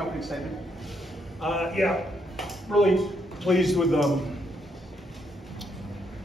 Opening statement. Uh, yeah, really pleased with um,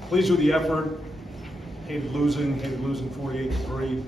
pleased with the effort. Hated losing, hated losing 48 to three.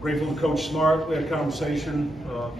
Grateful to Coach Smart. We had a conversation uh,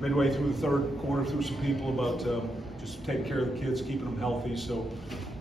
midway through the third quarter through some people about um, just taking care of the kids, keeping them healthy. So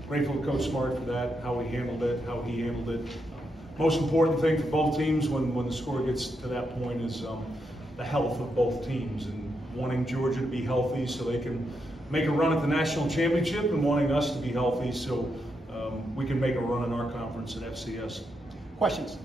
grateful to Coach Smart for that, how he handled it, how he handled it. Most important thing for both teams when, when the score gets to that point is um, the health of both teams and wanting Georgia to be healthy so they can make a run at the national championship and wanting us to be healthy so um, we can make a run in our conference at FCS. Questions?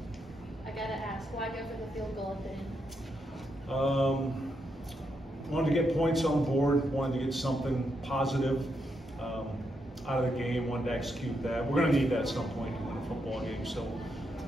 I gotta ask, why go for the field goal at the end? Um, wanted to get points on the board, wanted to get something positive um, out of the game, wanted to execute that. We're going to need that at some point to win a football game. So,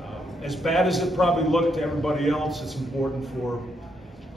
um, as bad as it probably looked to everybody else, it's important for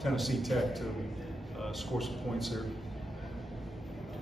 Tennessee Tech to uh, score some points there.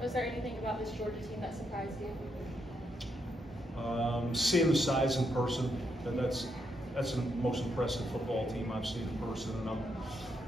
Was there anything about this Georgia team that surprised you? Um, seeing the size in person, and that's that's the most impressive football team I've seen in person. And I'm,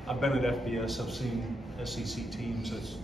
I've been at FBS, I've seen SEC teams. It's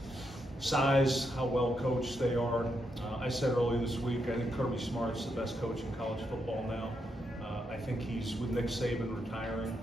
size, how well coached they are. Uh, I said earlier this week, I think Kirby Smart's the best coach in college football now. Uh, I think he's with Nick Saban retiring.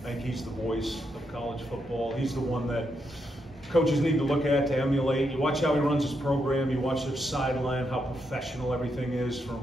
I think he's the voice of college football. He's the one that coaches need to look at to emulate. You watch how he runs his program, you watch their sideline, how professional everything is from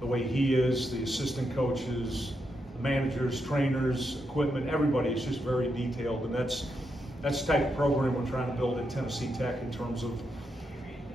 the way he is, the assistant coaches, the managers, trainers, equipment, everybody. It's just very detailed, and that's that's the type of program we're trying to build at Tennessee Tech in terms of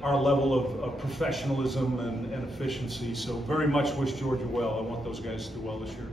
our level of, of professionalism and, and efficiency. So very much wish Georgia well. I want those guys to do well this year.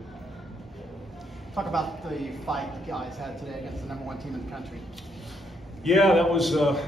Talk about the fight the guys had today against the number one team in the country. Yeah, that was, uh,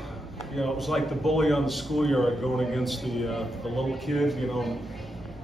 you know, it was like the bully on the schoolyard going against the uh, the little kid, you know,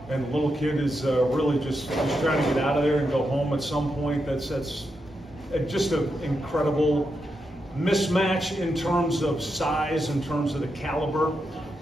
and the little kid is uh, really just just trying to get out of there and go home at some point. That's that's uh, just an incredible mismatch in terms of size, in terms of the caliber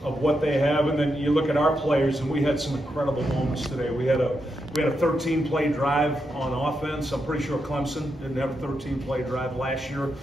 of what they have, and then you look at our players, and we had some incredible moments today. We had a we had a 13 play drive on offense. I'm pretty sure Clemson didn't have a 13 play drive last year.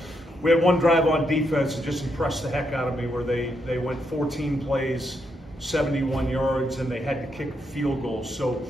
We had one drive on defense that just impressed the heck out of me, where they they went 14 plays, 71 yards, and they had to kick a field goal. So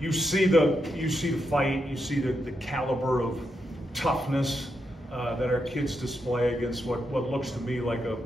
you see the you see the fight, you see the, the caliber of toughness uh, that our kids display against what, what looks to me like a,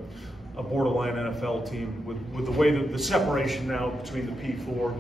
a borderline NFL team with, with the way that the separation now between the P4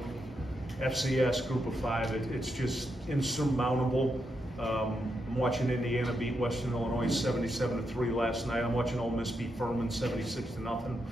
FCS group of five, it, it's just insurmountable. Um, I'm watching Indiana beat Western Illinois 77 to 3 last night. I'm watching Ole Miss beat Furman 76 to nothing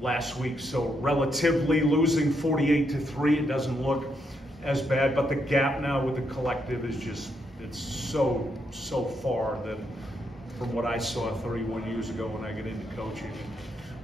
last week. So relatively losing 48 to 3, it doesn't look as bad, but the gap now with the collective is just it's so so far that from what I saw 31 years ago when I got into coaching.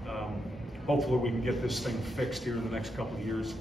Um, hopefully we can get this thing fixed here in the next couple of years.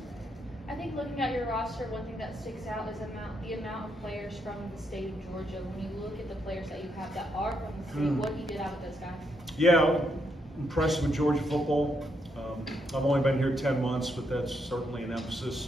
I think looking at your roster, one thing that sticks out is amount, the amount of players from the state of Georgia. When you look at the players that you have that are from the state, Hmm. what do you get out of those guys? Yeah, I'm impressed with Georgia football. Um, I've only been here 10 months, but that's certainly an emphasis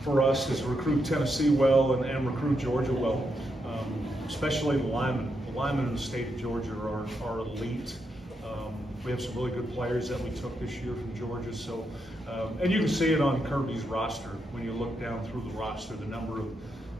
for us is recruit Tennessee well and, and recruit Georgia well, um, especially the linemen. The linemen in the state of Georgia are, are elite. Um, we have some really good players that we took this year from Georgia. So, um, and you can see it on Kirby's roster when you look down through the roster, the number of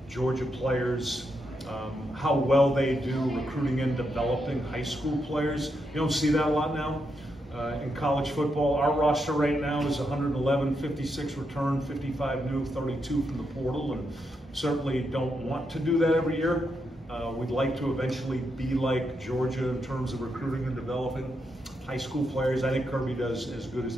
Georgia players, um, how well they do recruiting and developing high school players. You don't see that a lot now uh, in college football. Our roster right now is 111, 56 return, 55 new, 32 from the portal, and certainly don't want to do that every year. Uh, we'd like to eventually be like Georgia in terms of recruiting and developing high school players. I think Kirby does as good as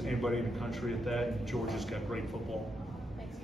anybody in the country at that, and Georgia's got great football. Thanks.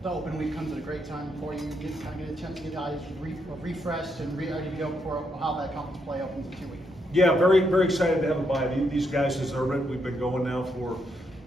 The open week comes at a great time for you. Get kind of get a chance to get guys re- refreshed and re- ready to go for how that conference play opens in two weeks. Yeah, very, very excited to have a bye. These guys deserve it. We've been going now for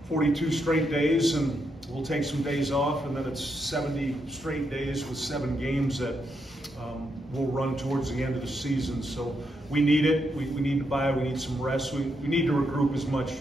42 straight days, and we'll take some days off, and then it's 70 straight days with seven games that um, we'll run towards the end of the season. So we need it. We, we need to buy. We need some rest. We, we need to regroup as much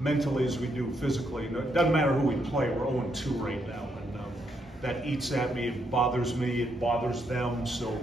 mentally as we do physically. It doesn't matter who we play. We're 0-2 right now, and um, that eats at me. It bothers me. It bothers them. So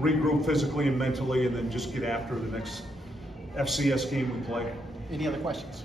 regroup physically and mentally, and then just get after the next FCS game we play. Any other questions?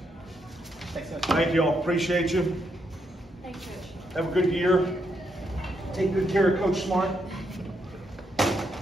Thanks. Thank you all, appreciate you. Thanks, Coach. Have a good year. Take good care of Coach Smart.